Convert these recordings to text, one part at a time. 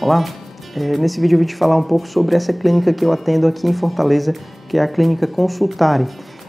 Olá, é, nesse vídeo eu vim te falar um pouco sobre essa clínica que eu atendo aqui em Fortaleza, que é a Clínica Consultare.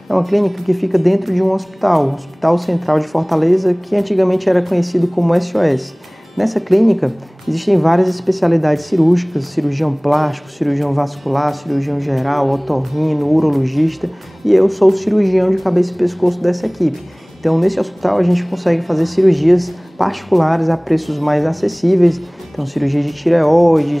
É uma clínica que fica dentro de um hospital, Hospital Central de Fortaleza, que antigamente era conhecido como SOS. Nessa clínica existem várias especialidades cirúrgicas, cirurgião plástico, cirurgião vascular, cirurgião geral, otorrino, urologista, e eu sou o cirurgião de cabeça e pescoço dessa equipe. Então, nesse hospital a gente consegue fazer cirurgias particulares a preços mais acessíveis então, cirurgia de tireoide,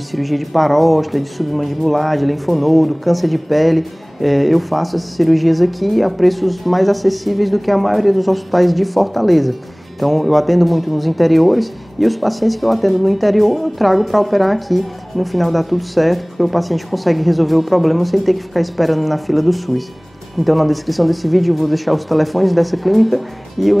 cirurgia de paróstata, de submandibular, de linfonodo, câncer de pele. É, eu faço essas cirurgias aqui a preços mais acessíveis do que a maioria dos hospitais de Fortaleza. Então, eu atendo muito nos interiores e os pacientes que eu atendo no interior eu trago para operar aqui. No final dá tudo certo, porque o paciente consegue resolver o problema sem ter que ficar esperando na fila do SUS. Então, na descrição desse vídeo, eu vou deixar os telefones dessa clínica e o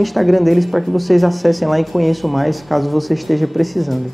Instagram deles para que vocês acessem lá e conheçam mais caso você esteja precisando.